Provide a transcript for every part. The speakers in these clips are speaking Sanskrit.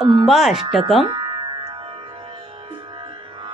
अम्बाष्टकम्।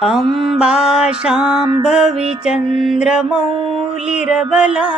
अम्बा चन्द्रमौलिरबला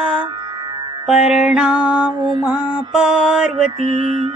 पर्णा उमा पार्वती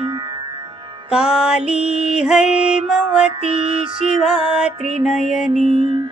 काली हैमवती शिवा त्रिनयनी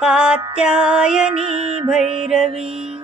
कात्यायनी भैरवी।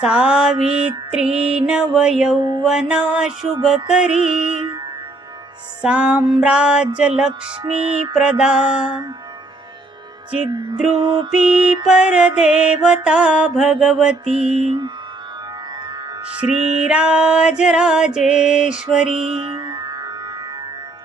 सावित्री नवयौवना शुभकरी। साम्राज्यलक्ष्मीप्रदा चिद्रूपी परदेवता भगवती श्रीराजराजेश्वरी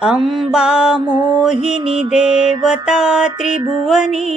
अम्बा मोहिनी देवता त्रिभुवनी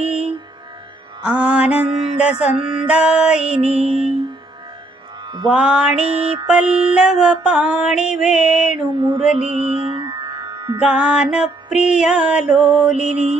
आनन्दसन्दायिनी वाणी पल्लवपाणि वेणुमुरली गानप्रिया लोलिनी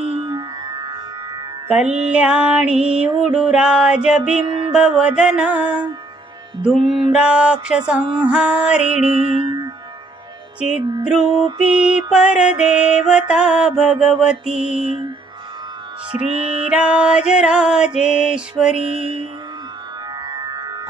कल्याणी उडुराजबिम्बवदना धूम्राक्षसंहारिणी चिद्रूपी परदेवता भगवती श्रीराजराजेश्वरी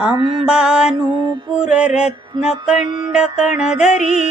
अम्बानूपुररत्नकण्डकणधरी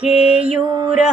केयूरहारावली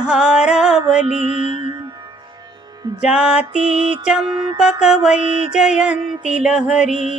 जातिचम्पकवैजयन्तिलहरी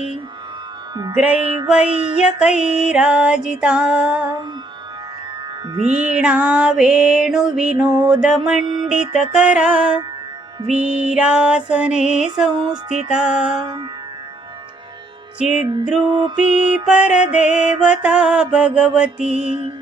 ग्रैवय्यकैराजिता वीणा वेणुविनोदमण्डितकरा वीरासने संस्थिता चिद्रूपी परदेवता भगवती।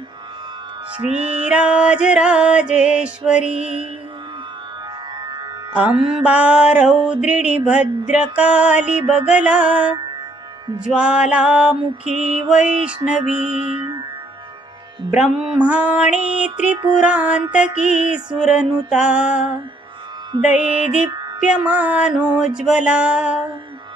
श्रीराजराजेश्वरी। भद्रकालिबगला ज्वालामुखी वैष्णवी। ब्रह्माणि त्रिपुरान्तकी सुरनुता दैदीप्यमानोज्ज्वला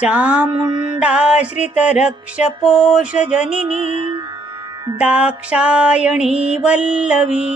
चामुण्डाश्रितरक्षपोषजनिनी दाक्षायणी वल्लवी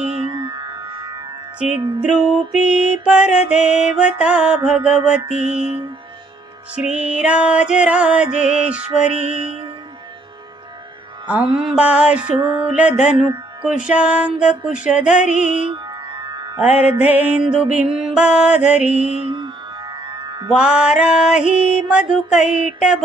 चिद्रूपी परदेवता भगवती श्रीराजराजेश्वरी अम्बाशूलधनुकुशाङ्गकुशधरी अर्धेन्दुबिम्बाधरी वाराही मधुकैटभप्रशमनी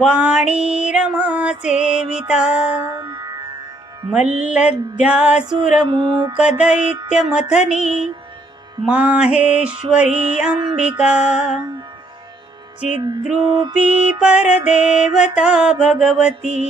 वाणी रमासेविता मल्लध्यासुरमूकदैत्यमथनी माहेश्वरी अम्बिका। चिद्रूपी परदेवता भगवती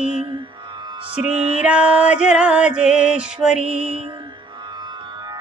श्रीराजराजेश्वरी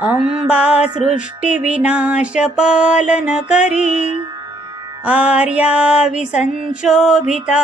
अम्बा सृष्टिविनाशपालनकरी आर्या विसंशोभिता।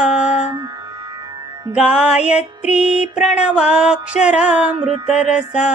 गायत्री प्रणवाक्षरामृतरसा।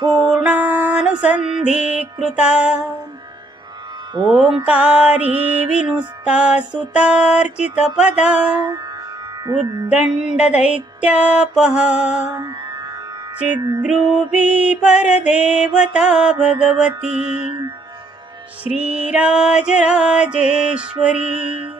पूर्णानुसन्धीकृता ओङ्कारी विनुस्ता सुतार्चितपदा। उद्दण्डदैत्यापहा चिद्रूपी परदेवता भगवती श्रीराजराजेश्वरी।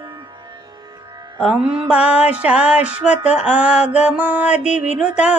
अम्बा शाश्वत आगमादिविनुता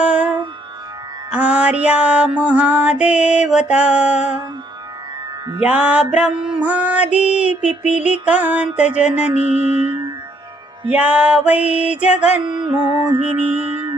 आर्या महादेवता। या ब्रह्मादिपिपीलिकान्तजननी या वै जगन्मोहिनी।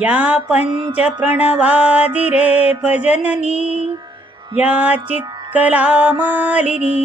या पञ्चप्रणवादिरेफजननी या चित्कलामालिनी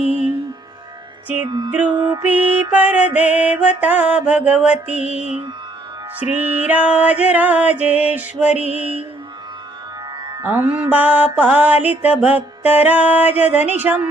चिद्रूपी परदेवता भगवती श्रीराजराजेश्वरी अम्बापालितभक्तराजधनिशम्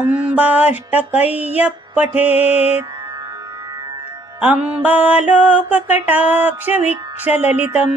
अम्बाष्टकय्यः पठेत् अम्बालोककटाक्षवीक्षललितं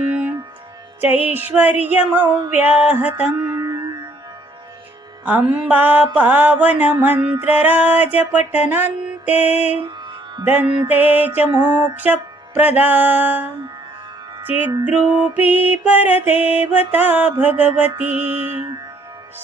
चैश्वर्यमव्याहतम्। अम्बापावनमन्त्रराजपठनन्ते दन्ते च मोक्षप्रदा। चिद्रूपी परदेवता भगवती।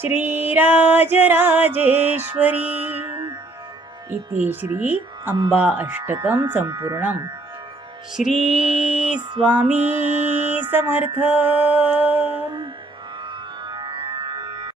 श्रीराजराजेश्वरी इति श्री अम्बा अष्टकं सम्पूर्णं श्रीस्वामी समर्थ।